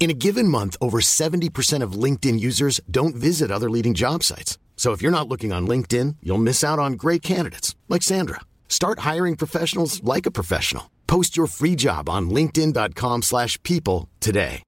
In a given month, over 70% of LinkedIn users don't visit other leading job sites. So if you're not looking on LinkedIn, you'll miss out on great candidates like Sandra. Start hiring professionals like a professional. Post your free job on linkedin.com/people slash people today.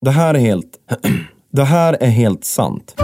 Det här är helt... det här är helt sant.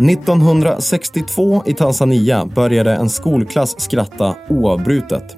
1962 i Tanzania började en skolklass skratta oavbrutet.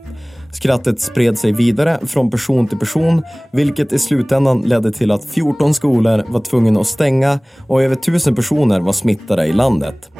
Skrattet spred sig vidare från person till person, vilket i slutändan ledde till att 14 skolor var tvungna att stänga och över 1000 personer var smittade i landet.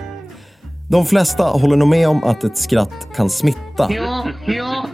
De flesta håller nog med om att ett skratt kan smitta.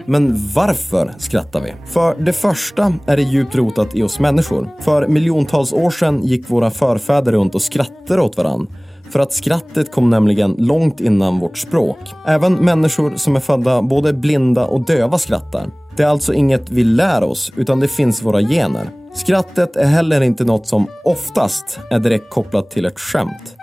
Men varför skrattar vi? För det första är det djupt rotat i oss människor. För miljontals år sedan gick våra förfäder runt och skrattade åt varann. För att skrattet kom nämligen långt innan vårt språk. Även människor som är födda både blinda och döva skrattar. Det är alltså inget vi lär oss, utan det finns i våra gener. Skrattet är heller inte något som oftast är direkt kopplat till ett skämt.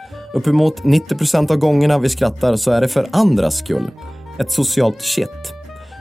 Uppemot 90% av gångerna vi skrattar så är det för andras skull. Ett socialt shit.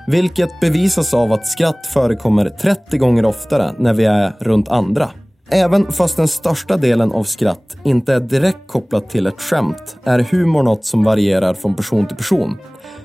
Vilket bevisas av att skratt förekommer 30 gånger oftare när vi är runt andra. Även fast den största delen av skratt inte är direkt kopplat till ett skämt är humor något som varierar från person till person.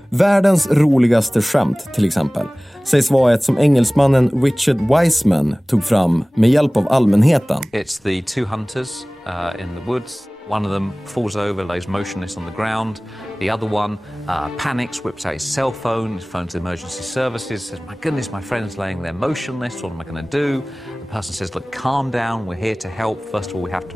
Världens roligaste skämt, till exempel, sägs vara ett som engelsmannen Richard Wiseman tog fram med hjälp av allmänheten. It's the two hunters uh, in the woods. One of them falls over, lays motionless on the ground. The other one uh, panics, whips out his cell phone, phones the emergency services, says, My goodness, my friend's laying there motionless. What am I going to do? The person says, Look, calm down. We're here to help. First of all, we have to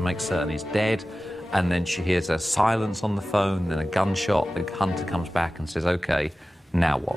make certain he's dead. And then she hears a silence on the phone, then a gunshot. The hunter comes back and says, Okay, now what?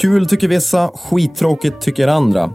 Kul tycker vissa, skittråkigt tycker andra.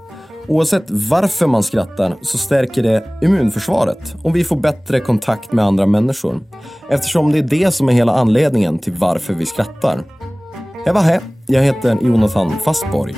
Oavsett varför man skrattar så stärker det immunförsvaret och vi får bättre kontakt med andra människor. Eftersom det är det som är hela anledningen till varför vi skrattar. Heva he. Jag heter Jonathan Fastborg.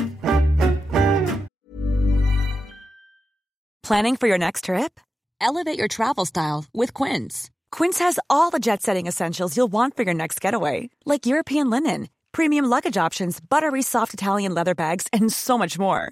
Planning for your next trip? Elevate your travel style with Quince. Quince has all the jet setting essentials you'll want for your next getaway, like European linen, premium luggage options, buttery soft Italian leather bags, and so much more.